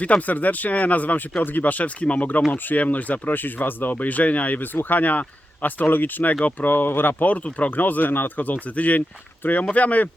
Witam serdecznie, nazywam się Piotr Gibaszewski. Mam ogromną przyjemność zaprosić Was do obejrzenia i wysłuchania astrologicznego pro raportu, prognozy na nadchodzący tydzień, w której omawiamy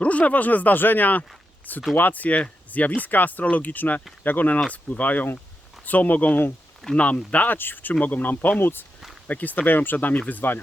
różne ważne zdarzenia, sytuacje, zjawiska astrologiczne, jak one na nas wpływają, co mogą nam dać, w czym mogą nam pomóc, jakie stawiają przed nami wyzwania.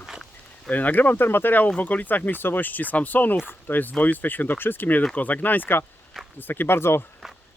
E, Nagrywam ten materiał w okolicach miejscowości Samsonów, to jest w województwie świętokrzyskim, niedaleko Zagnańska. To jest takie bardzo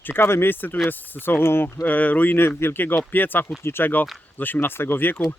ciekawe miejsce, tu jest, są e, ruiny wielkiego pieca hutniczego z XVIII wieku.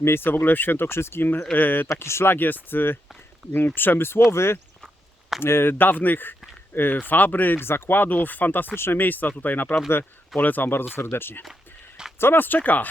Miejsce w ogóle w świętokrzyskim, e, taki szlak jest e, przemysłowy, dawnych fabryk, zakładów, fantastyczne miejsca tutaj naprawdę polecam bardzo serdecznie. Co nas czeka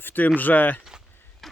w tym, że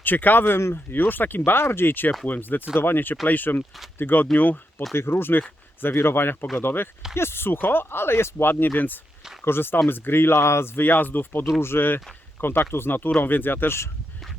ciekawym, już takim bardziej ciepłym, zdecydowanie cieplejszym tygodniu po tych różnych zawirowaniach pogodowych. Jest sucho, ale jest ładnie, więc korzystamy z grilla, z wyjazdów, podróży, kontaktu z naturą, więc ja też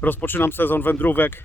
rozpoczynam sezon wędrówek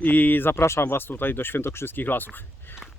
i zapraszam Was tutaj do świętokrzyskich lasów.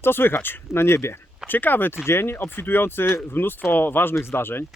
Co słychać na niebie? Ciekawy tydzień, obfitujący w mnóstwo ważnych zdarzeń.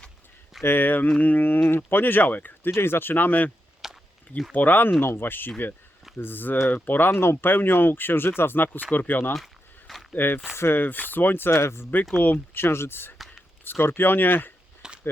Poniedziałek. Tydzień zaczynamy takim poranną właściwie, z poranną pełnią księżyca w znaku Skorpiona. E, W, w słońce w byku, księżyc w Skorpionie. E,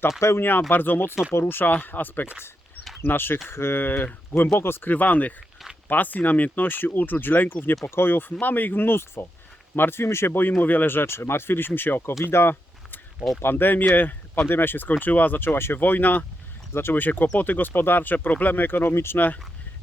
Ta pełnia bardzo mocno porusza aspekt naszych e, głęboko skrywanych pasji, namiętności, uczuć, lęków, niepokojów. Mamy ich mnóstwo. Martwimy się, boimy o wiele rzeczy. Martwiliśmy się o covid o pandemię. Pandemia się skończyła, zaczęła się wojna, zaczęły się kłopoty gospodarcze, problemy ekonomiczne,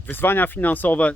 wyzwania finansowe,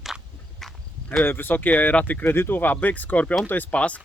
e, wysokie raty kredytów, a byk, skorpion to jest pas,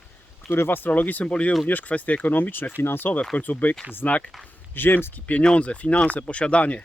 który w astrologii symbolizuje również kwestie ekonomiczne, finansowe. W końcu byk, znak ziemski, pieniądze, finanse, posiadanie.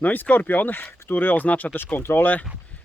No i skorpion, który oznacza też kontrolę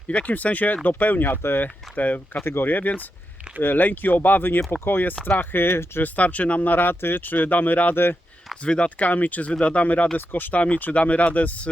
i w jakimś sensie dopełnia te, te kategorie, więc e, lęki, obawy, niepokoje, strachy, czy starczy nam na raty, czy damy radę z wydatkami, czy damy radę z kosztami, czy damy radę z,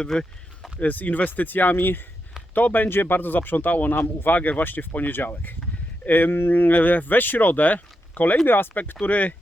z inwestycjami. To będzie bardzo zaprzątało nam uwagę właśnie w poniedziałek. We środę kolejny aspekt, który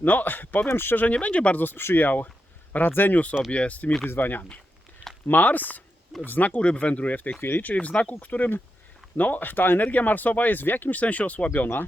no powiem szczerze nie będzie bardzo sprzyjał radzeniu sobie z tymi wyzwaniami. Mars w znaku ryb wędruje w tej chwili, czyli w znaku, którym no, ta energia marsowa jest w jakimś sensie osłabiona.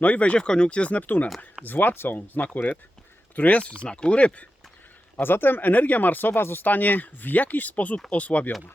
No i wejdzie w koniunkcję z Neptunem, z władcą znaku ryb, który jest w znaku ryb. A zatem energia marsowa zostanie w jakiś sposób osłabiona.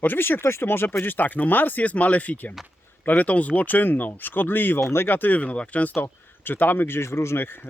Oczywiście ktoś tu może powiedzieć tak, no Mars jest malefikiem, planetą złoczynną, szkodliwą, negatywną. Tak często czytamy gdzieś w różnych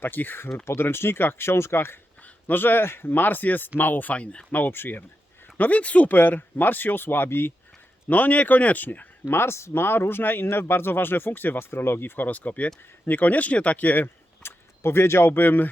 takich podręcznikach, książkach, no że Mars jest mało fajny, mało przyjemny. No więc super, Mars się osłabi. No niekoniecznie. Mars ma różne inne bardzo ważne funkcje w astrologii, w horoskopie. Niekoniecznie takie, powiedziałbym,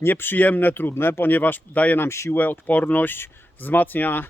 nieprzyjemne, trudne, ponieważ daje nam siłę, odporność, wzmacnia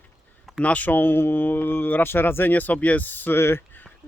naszą raczej radzenie sobie z y,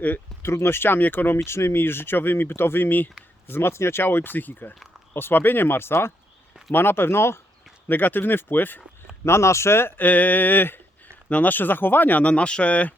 y, trudnościami ekonomicznymi, życiowymi, bytowymi, wzmacnia ciało i psychikę. Osłabienie Marsa ma na pewno negatywny wpływ na nasze, y, na nasze zachowania, na, nasze,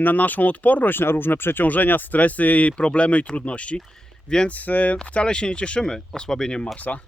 na naszą odporność na różne przeciążenia, stresy, problemy i trudności. Więc wcale się nie cieszymy osłabieniem Marsa.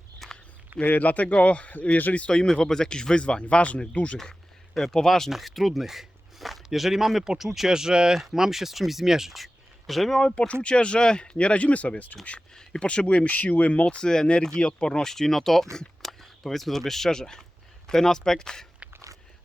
Dlatego, jeżeli stoimy wobec jakichś wyzwań ważnych, dużych, poważnych, trudnych, jeżeli mamy poczucie, że mamy się z czymś zmierzyć, jeżeli mamy poczucie, że nie radzimy sobie z czymś i potrzebujemy siły, mocy, energii, odporności, no to powiedzmy sobie szczerze, ten aspekt,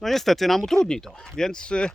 no niestety nam utrudni to. Więc y,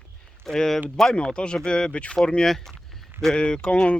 y, dbajmy o to, żeby być w formie, y,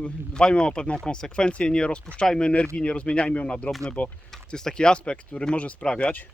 dbajmy o pewną konsekwencję, nie rozpuszczajmy energii, nie rozmieniajmy ją na drobne, bo to jest taki aspekt, który może sprawiać,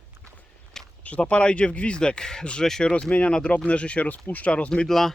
że ta para idzie w gwizdek, że się rozmienia na drobne, że się rozpuszcza, rozmydla,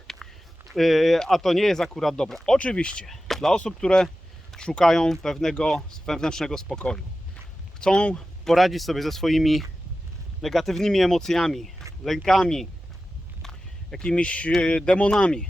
yy, a to nie jest akurat dobre. Oczywiście, dla osób, które szukają pewnego wewnętrznego spokoju, chcą poradzić sobie ze swoimi negatywnymi emocjami, lękami, jakimiś yy, demonami,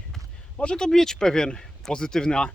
może to mieć pewien pozytywne,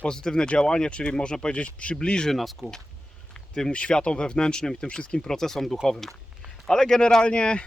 pozytywne działanie, czyli można powiedzieć przybliży nas ku tym światom wewnętrznym, tym wszystkim procesom duchowym. Ale generalnie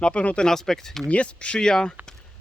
na pewno ten aspekt nie sprzyja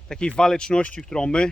takiej waleczności, którą my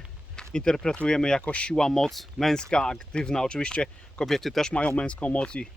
interpretujemy jako siła, moc męska, aktywna. Oczywiście kobiety też mają męską moc i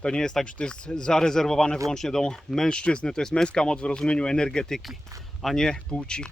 To nie jest tak, że to jest zarezerwowane wyłącznie do mężczyzny. To jest męska moc w rozumieniu energetyki, a nie płci.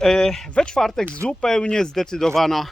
E, We czwartek zupełnie zdecydowana,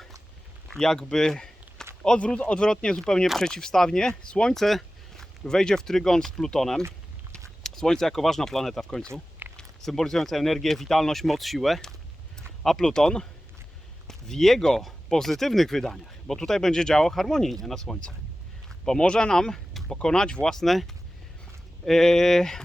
jakby odwrót, odwrotnie, zupełnie przeciwstawnie. Słońce wejdzie w trygon z Plutonem. Słońce jako ważna planeta w końcu, symbolizująca energię, witalność, moc, siłę. A Pluton w jego pozytywnych wydaniach, bo tutaj będzie działał harmonijnie na Słońce, pomoże nam pokonać własne e,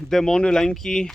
demony, lęki,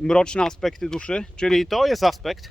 mroczne aspekty duszy. Czyli to jest aspekt,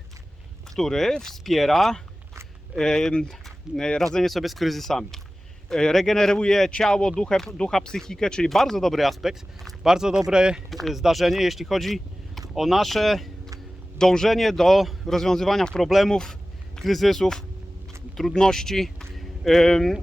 który wspiera e, radzenie sobie z kryzysami. E, Regeneruje ciało, ducha, ducha, psychikę, czyli bardzo dobry aspekt, bardzo dobre e, zdarzenie, jeśli chodzi o nasze dążenie do rozwiązywania problemów, kryzysów, trudności,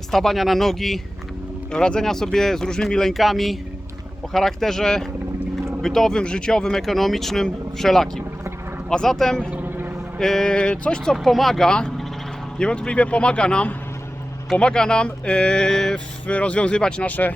stawania na nogi, radzenia sobie z różnymi lękami o charakterze bytowym, życiowym, ekonomicznym, wszelakim. A zatem e, coś, co pomaga, niewątpliwie pomaga nam, pomaga nam e, rozwiązywać nasze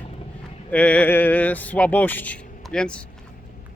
e, słabości. Więc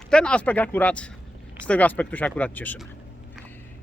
ten aspekt akurat, z tego aspektu się akurat cieszymy.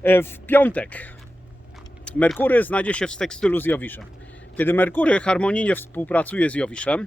E, W piątek Merkury znajdzie się w sekstylu z Jowiszem. Kiedy Merkury harmonijnie współpracuje z Jowiszem,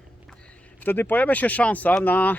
wtedy pojawia się szansa na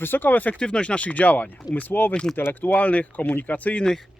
wysoką efektywność naszych działań umysłowych, intelektualnych, komunikacyjnych,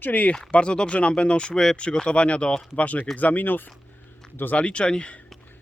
czyli bardzo dobrze nam będą szły przygotowania do ważnych egzaminów, do zaliczeń,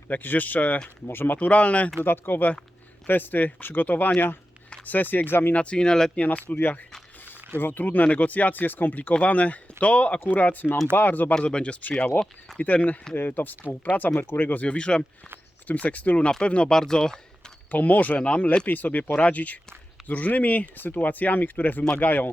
jakieś jeszcze może maturalne, dodatkowe testy, przygotowania, sesje egzaminacyjne letnie na studiach, trudne negocjacje, skomplikowane. To akurat nam bardzo, bardzo będzie sprzyjało i ten, y, to współpraca Merkurego z Jowiszem w tym sekstylu na pewno bardzo pomoże nam lepiej sobie poradzić z różnymi sytuacjami, które wymagają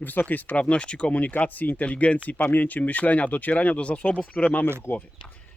wysokiej sprawności komunikacji, inteligencji, pamięci, myślenia, docierania do zasobów, które mamy w głowie.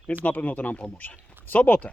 Więc na pewno to nam pomoże. W sobotę.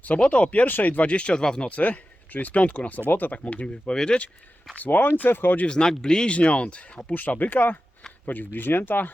W sobotę o 1.22 w nocy, czyli z piątku na sobotę, tak moglibyśmy powiedzieć, Słońce wchodzi w znak bliźniąt. Opuszcza byka, wchodzi w bliźnięta,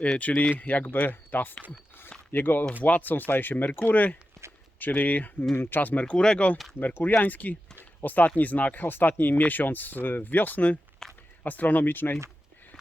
y, czyli jakby ta, jego władcą staje się Merkury, czyli mm, czas Merkurego, merkuriański, ostatni znak, ostatni miesiąc y, wiosny astronomicznej.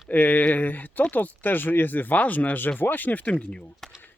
Y, To to też jest ważne, że właśnie w tym dniu,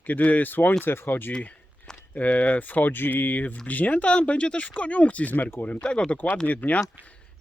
kiedy Słońce wchodzi, e, wchodzi w bliźnięta, będzie też w koniunkcji z Merkurym. Tego dokładnie dnia.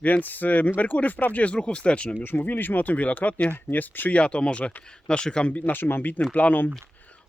Więc y, Merkury wprawdzie jest w ruchu wstecznym. Już mówiliśmy o tym wielokrotnie. Nie sprzyja to może ambi- naszym ambitnym planom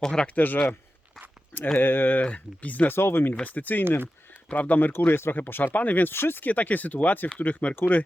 o charakterze e, biznesowym, inwestycyjnym. Prawda, Merkury jest trochę poszarpany, więc wszystkie takie sytuacje, w których Merkury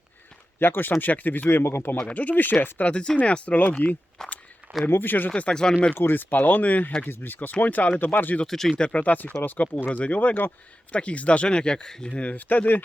jakoś tam się aktywizuje, mogą pomagać. Oczywiście w tradycyjnej astrologii e, mówi się, że to jest tak zwany Merkury spalony, jak jest blisko Słońca, ale to bardziej dotyczy interpretacji horoskopu urodzeniowego. W takich zdarzeniach jak e, wtedy,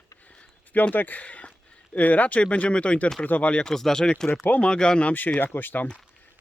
w piątek, e, raczej będziemy to interpretowali jako zdarzenie, które pomaga nam się jakoś tam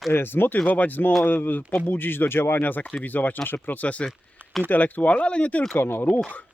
e, zmotywować, zmo- pobudzić do działania, zaktywizować nasze procesy intelektualne, ale nie tylko. No, ruch.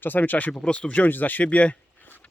Czasami trzeba się po prostu wziąć za siebie,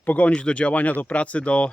pogonić do działania, do pracy, do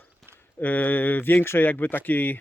e, większej jakby takiej,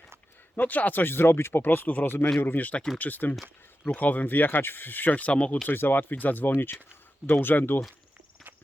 no trzeba coś zrobić po prostu w rozumieniu również takim czystym, ruchowym, wyjechać, wsiąść w samochód, coś załatwić, zadzwonić do urzędu.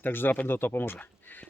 Także na pewno to pomoże.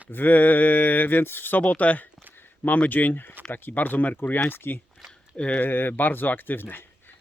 W, więc w sobotę mamy dzień taki bardzo merkuriański, e, bardzo aktywny.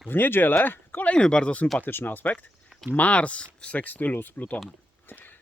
W niedzielę kolejny bardzo sympatyczny aspekt. Mars w sekstylu z Plutonem.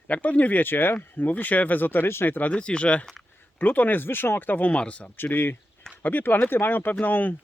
Jak pewnie wiecie, mówi się w ezoterycznej tradycji, że Pluton jest wyższą oktawą Marsa, czyli obie planety mają pewną,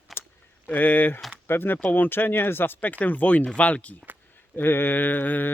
pewne połączenie z aspektem wojny, walki. E,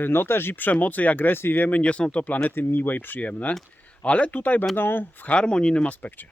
no też i przemocy i agresji, wiemy, nie są to planety miłe i przyjemne, ale tutaj będą w harmonijnym aspekcie.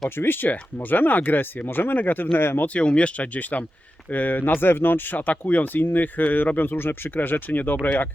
Oczywiście możemy agresję, możemy negatywne emocje umieszczać gdzieś tam e, na zewnątrz, atakując innych, e, robiąc różne przykre rzeczy niedobre, jak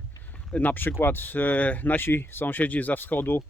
na przykład e, nasi sąsiedzi ze wschodu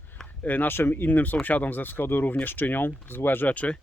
e, naszym innym sąsiadom ze wschodu również czynią złe rzeczy,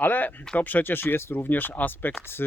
ale to przecież jest również aspekt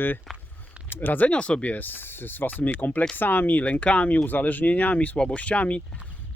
e, radzenia sobie z, z własnymi kompleksami, lękami, uzależnieniami, słabościami,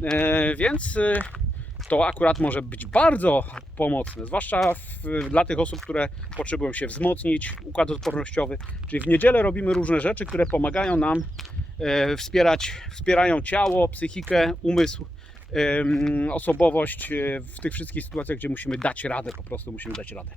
E, więc e, to akurat może być bardzo pomocne, zwłaszcza w, dla tych osób, które potrzebują się wzmocnić, układ odpornościowy. Czyli w niedzielę robimy różne rzeczy, które pomagają nam e, wspierać, wspierają ciało, psychikę, umysł em, osobowość e, w tych wszystkich sytuacjach, gdzie musimy dać radę, po prostu musimy dać radę.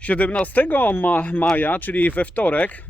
17 ma maja, czyli we wtorek,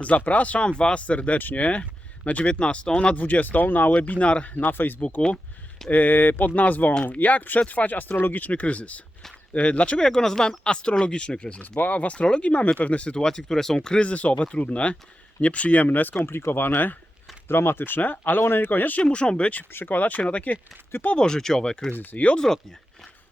zapraszam Was serdecznie na 19, na 20 na webinar na Facebooku e, pod nazwą Jak przetrwać astrologiczny kryzys. E, Dlaczego ja go nazwałem astrologiczny kryzys? Bo w astrologii mamy pewne sytuacje, które są kryzysowe, trudne, nieprzyjemne, skomplikowane, dramatyczne, ale one niekoniecznie muszą być, przekładać się na takie typowo życiowe kryzysy i odwrotnie.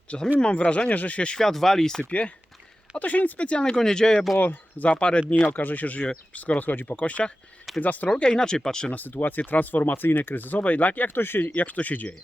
Czasami mam wrażenie, że się świat wali i sypie, a to się nic specjalnego nie dzieje, bo za parę dni okaże się, że się wszystko rozchodzi po kościach. Więc astrologia inaczej patrzy na sytuacje transformacyjne, kryzysowe jak- to się, jak to się dzieje.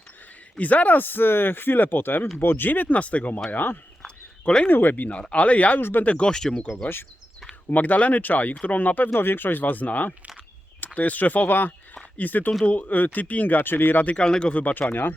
I zaraz, e, chwilę potem, bo 19 maja, kolejny webinar, ale ja już będę gościem u kogoś, u Magdaleny Czai, którą na pewno większość z Was zna. To jest szefowa Instytutu e, Tippinga, czyli radykalnego wybaczania.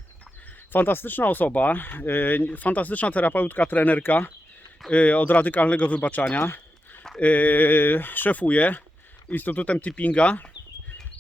Fantastyczna osoba, e, fantastyczna terapeutka, trenerka od radykalnego wybaczania. E, Szefuje Instytutem Tippinga.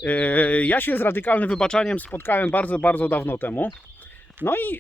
E, Ja się z radykalnym wybaczaniem spotkałem bardzo, bardzo dawno temu. No i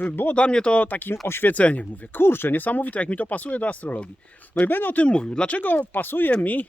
e, było dla mnie to takim oświeceniem. Mówię, kurczę, niesamowite, jak mi to pasuje do astrologii. No i będę o tym mówił. Dlaczego pasuje mi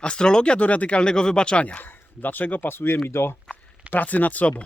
astrologia do radykalnego wybaczania? Dlaczego pasuje mi do pracy nad sobą,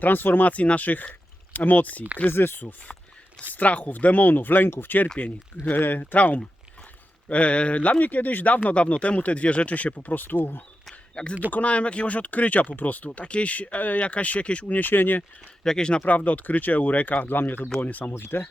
transformacji naszych emocji, kryzysów, strachów, demonów, lęków, cierpień, e, traum? E, Dla mnie kiedyś, dawno, dawno temu te dwie rzeczy się po prostu, jak dokonałem jakiegoś odkrycia po prostu, jakieś, e, jakaś, jakieś uniesienie, jakieś naprawdę odkrycie Eureka, dla mnie to było niesamowite.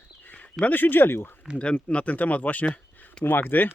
I będę się dzielił ten, na ten temat właśnie u Magdy.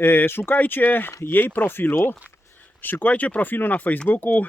E, Szukajcie jej profilu, szukajcie profilu na Facebooku,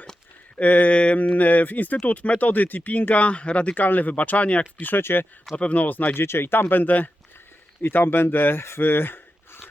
Instytut Metody Tippinga, Radykalne Wybaczanie, jak wpiszecie, na pewno znajdziecie i tam będę, i tam będę w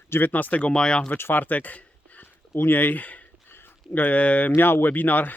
19 maja we czwartek u niej e, miał webinar.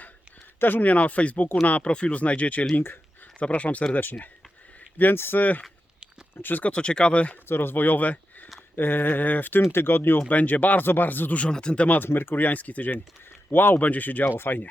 Też u mnie na Facebooku, na profilu znajdziecie link. Zapraszam serdecznie. Więc e, wszystko co ciekawe, co rozwojowe e, w tym tygodniu będzie bardzo, bardzo dużo na ten temat. Merkuriański tydzień. Wow, będzie się działo fajnie.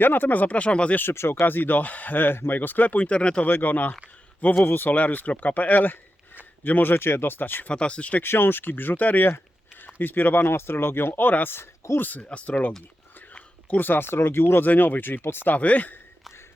Ja natomiast zapraszam Was jeszcze przy okazji do e, mojego sklepu internetowego na www.solarius.pl gdzie możecie dostać fantastyczne książki, biżuterię inspirowaną astrologią oraz kursy astrologii. Kursy astrologii urodzeniowej, czyli podstawy,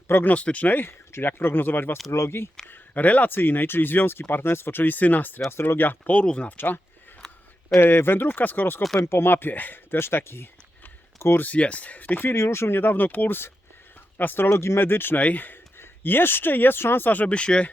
prognostycznej, czyli jak prognozować w astrologii, relacyjnej, czyli związki, partnerstwo, czyli synastry, astrologia porównawcza, e, wędrówka z horoskopem po mapie, też taki kurs jest. W tej chwili ruszył niedawno kurs astrologii medycznej. Jeszcze jest szansa, żeby się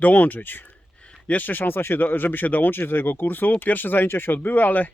dołączyć jeszcze szansa, się do, żeby się dołączyć do tego kursu. Pierwsze zajęcia się odbyły, ale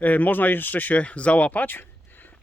e, można jeszcze się załapać.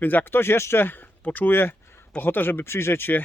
Więc jak ktoś jeszcze poczuje ochotę, żeby przyjrzeć się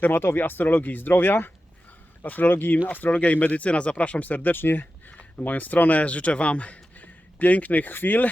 tematowi astrologii i zdrowia, astrologii, astrologia i medycyna, zapraszam serdecznie na moją stronę. Życzę Wam pięknych chwil.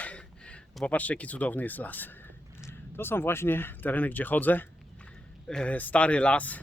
Popatrzcie, jaki cudowny jest las. To są właśnie tereny, gdzie chodzę. E, Stary las,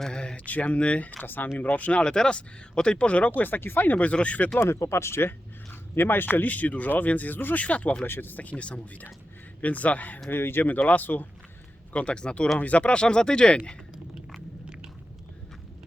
e, ciemny, czasami mroczny, ale teraz o tej porze roku jest taki fajny, bo jest rozświetlony, popatrzcie. Nie ma jeszcze liści dużo, więc jest dużo światła w lesie, to jest takie niesamowite. Więc za, y, idziemy do lasu, w kontakt z naturą i zapraszam za tydzień.